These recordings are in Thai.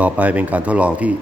ต่อไปเป็นการทดลองที่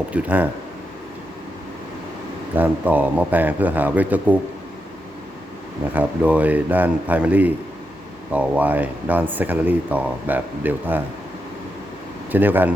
6.5 การต่อหม้อแปลงเพื่อหาเวกเตอร์กรุ๊ปนะครับ โดยด้าน primary ต่อ y ด้าน secondary ต่อแบบเดลต้าเช่นเดียวกัน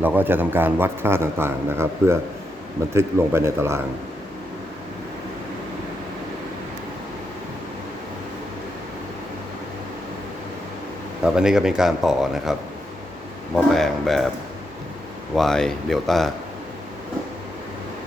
เราก็จะทำการวัดค่าต่างๆนะครับ เพื่อบันทึกลงไปในตาราง ครับอันนี้ก็เป็นการต่อนะครับหม้อแปลงแบบ y เดลต้า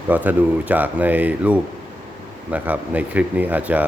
ก็ถ้าดูจากในรูปนะครับ ในคลิปนี้อาจจะ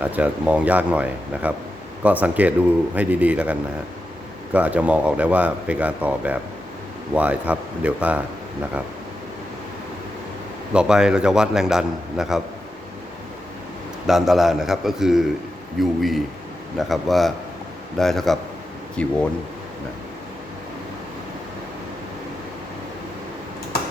อาจจะมองยากหน่อยนะครับ ก็สังเกตดูให้ดีๆแล้วกันนะฮะก็อาจจะมองออกได้ว่าเป็นการต่อแบบ y ทับเดลต้านะครับ ต่อไปเราจะวัดแรงดันนะครับ ดันตารางนะครับก็คือ UV นะครับว่าได้เท่ากับกี่โวลต์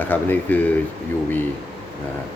นะครับอันนี้คือ UV นะฮะ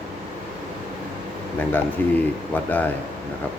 แรงดันที่วัดได้นะครับ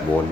408 โวลต์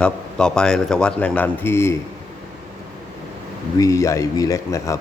ครับ ต่อไปเราจะวัดแรงดันที่ V ใหญ่ V เล็กนะครับ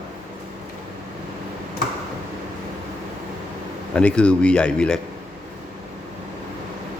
อันนี้คือ V ใหญ่ V เล็ก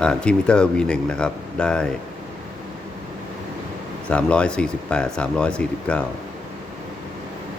อ่านที่มิเตอร์ V1 นะครับ ได้ 348 349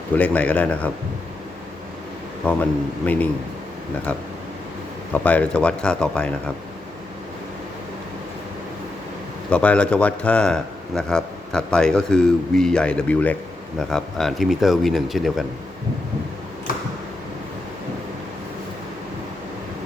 ตัวเลขไหนก็ได้นะครับ เพราะมันไม่นิ่งนะครับ ต่อไปเราจะวัดค่าต่อไปนะครับ ต่อไปเราจะวัดค่านะครับ ถัดไปก็คือ V ใหญ่ W เล็กนะครับ อ่านที่มิเตอร์ V1 เช่นเดียวกัน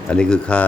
อันนี้คือค่า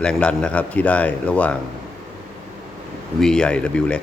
แรงดันนะครับที่ได้ระหว่าง V ใหญ่ W เล็ก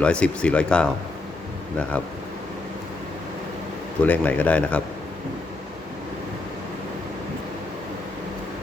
410 409 นะครับ ตัวเลขไหนก็ได้นะครับ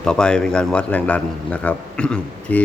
ต่อไปเป็นการวัดแรงดันนะครับ ที่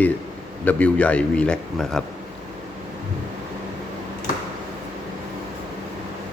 W ใหญ่ V เล็กนะครับ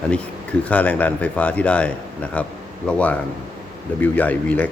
อันนี้คือค่าแรงดันไฟฟ้าที่ได้นะครับ ระหว่าง W ใหญ่ V เล็ก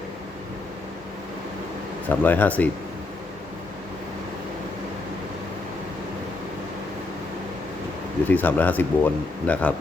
350 อยู่ที่ 350 โวลต์นะครับ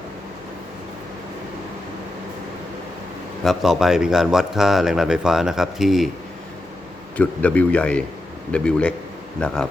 ครับต่อไปเป็นการวัดค่าแรงดันไฟฟ้านะครับที่จุด W ใหญ่ W เล็กนะครับ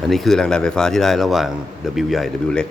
อันนี้คือแรงดันไฟฟ้าที่ได้ระหว่าง W ใหญ่ W เล็ก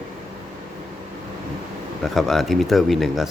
นะครับอ่านที่มิเตอร์ V1 ก็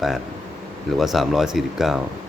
348 หรือว่า 349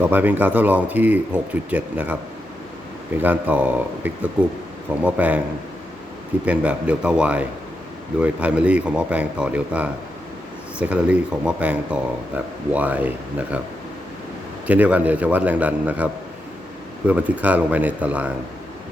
ต่อไปเป็นการทดลองที่ 6.7 นะครับ เป็นการต่อเวกเตอร์กรุ๊ปของหม้อแปลงที่เป็นแบบเดลต้า Y โดย primary ของหม้อแปลงต่อเดลต้า secondary ของหม้อแปลงต่อแบบ Y นะครับ เช่นเดียวกันเดี๋ยวจะวัดแรงดันนะครับ เพื่อบันทึกค่าลงไปในตาราง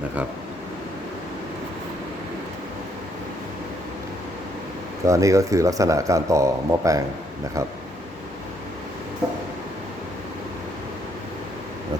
นะครับก็นี่ก็คือลักษณะการต่อหม้อแปลงนะครับ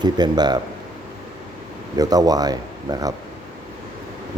ที่เป็นแบบเดลต้าวายนะครับ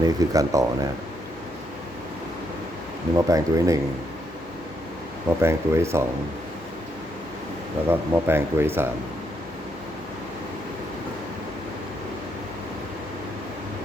นี่คือการต่อนะนี่ม้อแปลงตัวที่หนึ่งม้อแปลงตัวที่สองแล้วก็ม้อแปลงตัวที่สาม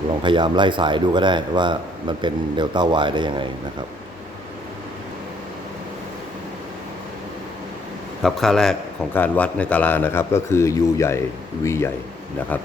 ลองพยายามไล่สายดูก็ได้ว่ามันเป็นเดลต้าวายได้ยังไงนะครับ ครับค่าแรกของการวัดในตารางนะครับ ก็คือ U ใหญ่ V ใหญ่นะครับ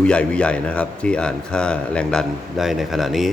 U ใหญ่ V ใหญ่นะครับ ที่อ่านค่าแรงดันได้ในขณะนี้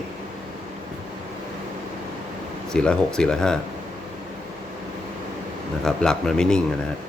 406 405 นะครับ หลักมันไม่นิ่งนะฮะ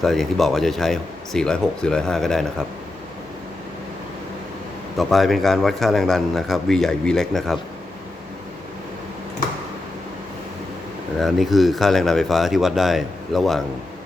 ก็อย่างที่บอกว่าจะใช้ 406 405 ก็ได้นะครับ ต่อไปเป็นการวัดค่าแรงดันนะครับ V ใหญ่ V เล็กนะครับ นะนี่คือค่าแรงดันไฟฟ้าที่วัดได้ระหว่าง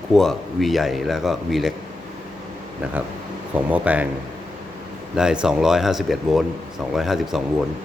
ขั้ว V ใหญ่แล้วก็ V เล็กนะครับของหม้อแปลงได้ 251 โวลต์ 252 โวลต์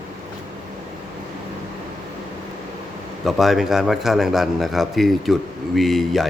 ต่อไปเป็นการวัดค่าแรงดันนะครับ ที่จุด V ใหญ่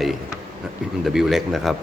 W เล็กนะครับ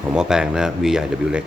ของหม้อแปลงนะ V ใหญ่ W เล็ก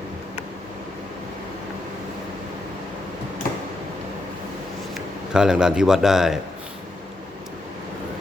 ค่าแรงดันที่วัดได้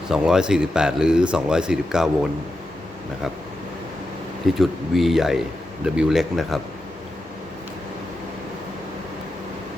248 หรือ 249 โวลต์นะครับ ที่จุด V ใหญ่ W เล็กนะครับ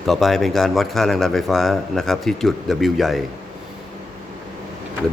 ต่อไปเป็นการวัดค่าแรงดันไฟฟ้านะครับ ที่จุด W ใหญ่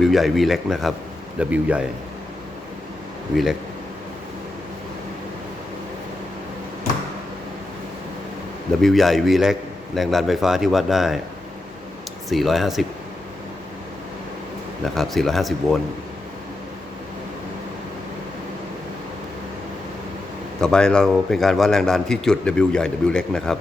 W ใหญ่ V เล็กนะครับ W ใหญ่ V เล็ก W ใหญ่ V เล็ก แรงดันไฟฟ้าที่วัดได้ 450 นะครับ 450 โวลต์ ต่อไปเราเป็นการวัดแรงดันที่จุด W ใหญ่ W เล็กนะครับ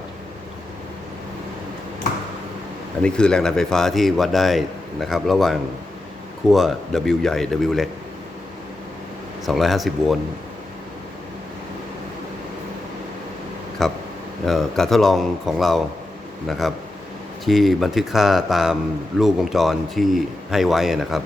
อันนี้คือแรงดันไฟฟ้าที่วัดได้นะครับ ระหว่างขั้ว W ใหญ่ W เล็ก 250 โวลต์ครับการทดลองของเรานะครับ ที่บันทึกค่าตามรูปวงจรที่ให้ไว้นะครับ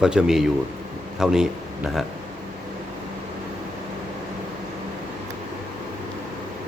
ก็จะมีอยู่เท่านี้นะฮะ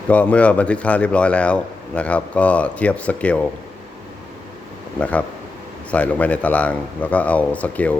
ก็เมื่อบันทึกค่าเรียบร้อยแล้วนะครับ ก็เทียบสเกลนะครับ ใส่ลงไปในตาราง แล้วก็เอาสเกล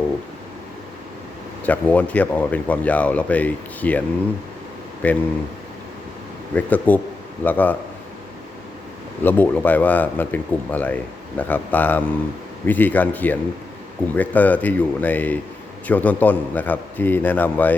จากโวลต์เทียบออกมาเป็นความยาว แล้วไปเขียนเป็นเวกเตอร์กรุ๊ปแล้วก็ ระบุลงไปว่ามันเป็นกลุ่มอะไรนะครับ ตามวิธีการเขียนกลุ่มเวกเตอร์ที่อยู่ในช่วงต้นๆนะครับ ที่แนะนำไว้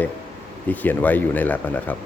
ที่เขียนไว้อยู่ในแลบนะครับ